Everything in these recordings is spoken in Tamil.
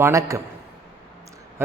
வணக்கம்.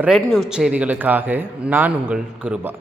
ரெட் நியூஸ் செய்திகளுக்காக நான் உங்கள் கிருபா.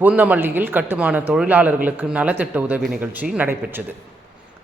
பூந்தமல்லியில் கட்டுமான தொழிலாளர்களுக்கு நலத்திட்ட உதவி நிகழ்ச்சி நடைபெற்றது.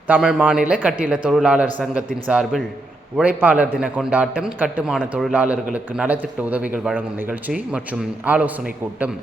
தமிழ் மாநில கட்டிட தொழிலாளர் சங்கத்தின் சார்பில் உழைப்பாளர் தின கொண்டாட்டம் கட்டுமான தொழிலாளர்களுக்கு நலத்திட்ட உதவிகள் வழங்கும் நிகழ்ச்சி மற்றும் ஆலோசனை கூட்டம்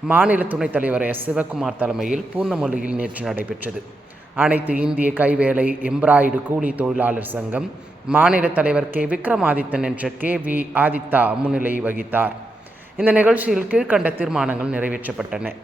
மாநில துணைத் தலைவர் எஸ். சிவக்குமார் தலைமையில் பூந்தமல்லியில் நேற்று நடைபெற்றது. அனைத்து இந்திய கைவேலை எம்ப்ராய்டு கூலி தொழிலாளர் சங்கம் மாநில தலைவர் கே. விக்ரமாதித்தன் என்ற கே. வி. ஆதித்தா முன்னிலை வகித்தார். இந்த நிகழ்ச்சியில் கீழ்க்கண்ட தீர்மானங்கள் நிறைவேற்றப்பட்டன.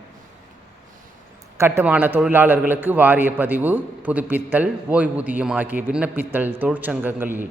கட்டுமான தொழிலாளர்களுக்கு வாரிய பதிவு புதுப்பித்தல் ஓய்வூதியம் ஆகிய விண்ணப்பித்தல் தொழிற்சங்கங்களில்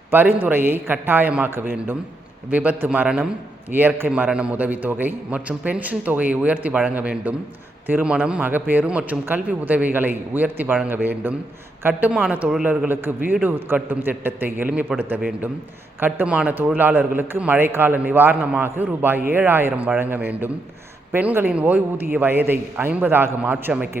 பரிந்துரையை கட்டாயமாக்க வேண்டும். விபத்து மரணம் இயற்கை மரணம் உதவித்தொகை மற்றும் பென்ஷன் தொகையை உயர்த்தி வழங்க வேண்டும். திருமணம் மகப்பேறு மற்றும் கல்வி உதவிகளை உயர்த்தி வழங்க வேண்டும். கட்டுமான தொழிலாளர்களுக்கு வீடு கட்டும் திட்டத்தை எளிமைப்படுத்த வேண்டும். கட்டுமான தொழிலாளர்களுக்கு மழைக்கால நிவாரணமாக ரூபாய் ஏழாயிரம் வழங்க வேண்டும். பெண்களின் ஓய்வூதிய வயதை ஐம்பதாக மாற்றி அமைக்க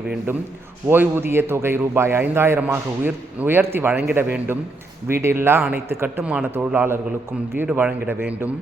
வேண்டும். ஓய்வூதிய தொகை ரூபாய் ஐந்தாயிரமாக உயர் உயர்த்தி வழங்கிட வேண்டும். வீடில்லா அனைத்து கட்டுமான தொழிலாளர்களுக்கும் வீடு வழங்கிட வேண்டும்.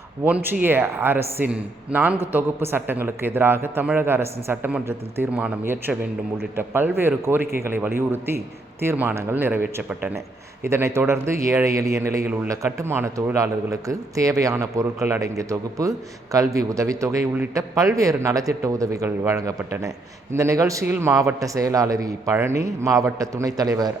ஒன்றிய அரசின் நான்கு தொகுப்பு சட்டங்களுக்கு எதிராக தமிழக அரசின் சட்டமன்றத்தில் தீர்மானம் இயற்ற வேண்டும் உள்ளிட்ட பல்வேறு கோரிக்கைகளை வலியுறுத்தி தீர்மானங்கள் நிறைவேற்றப்பட்டன. இதனைத் தொடர்ந்து ஏழை எளிய நிலையில் உள்ள கட்டுமான தொழிலாளர்களுக்கு தேவையான பொருட்கள் அடங்கிய தொகுப்பு கல்வி உதவித்தொகை உள்ளிட்ட பல்வேறு நலத்திட்ட உதவிகள் வழங்கப்பட்டன. இந்த நிகழ்ச்சியில் மாவட்ட செயலாளர் பழனி மாவட்ட துணைத் தலைவர்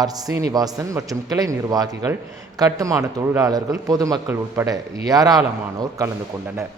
ஆர். சீனிவாசன் மற்றும் கிளை நிர்வாகிகள் கட்டுமான தொழிலாளர்கள் பொதுமக்கள் உட்பட ஏராளமானோர் கலந்து கொண்டனர்.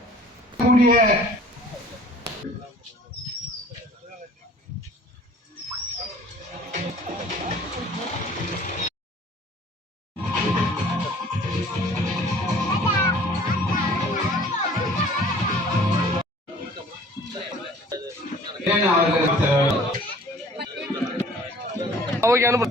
ஓகே அனுப்பு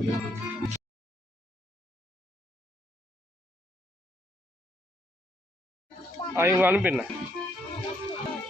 ஆ இவங்க அனுப்பிடுண்ணே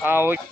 ஆ ஓகே.